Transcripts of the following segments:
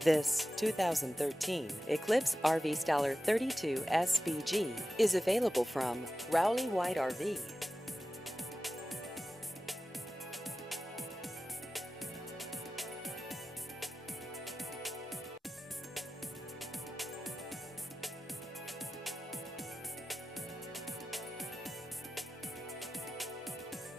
This 2013 Eclipse RV Styler 32 SVG is available from Rowley White RV.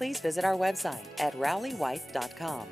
Please visit our website at rowleywhite.com.